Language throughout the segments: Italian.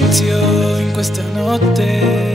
silenzio in questa notte.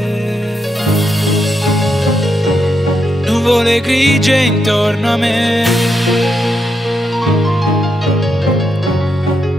Nuvole grigie intorno a me.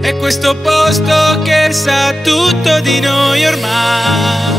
È questo posto che sa tutto di noi ormai.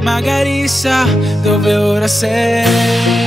Magari sa dove ora sei.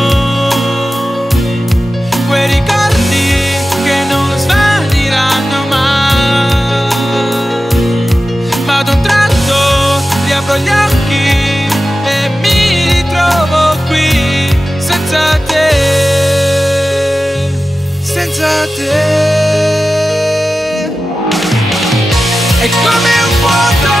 É como eu vou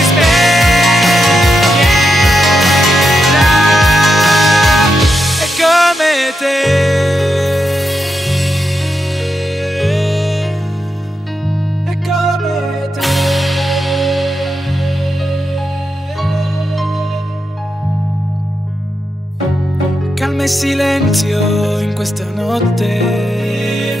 Calma e silenzio in questa notte.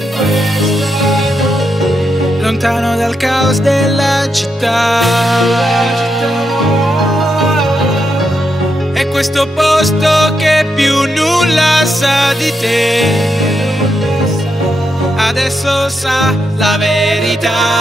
Lontano dal caos della città. È questo posto che più nulla sa di te adesso sa la verità.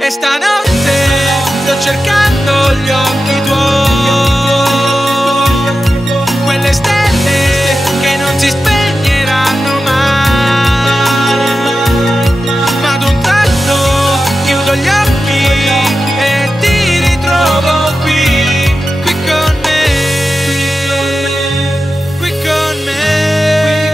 E stanotte sto cercando gli occhi tuoi,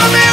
Come in.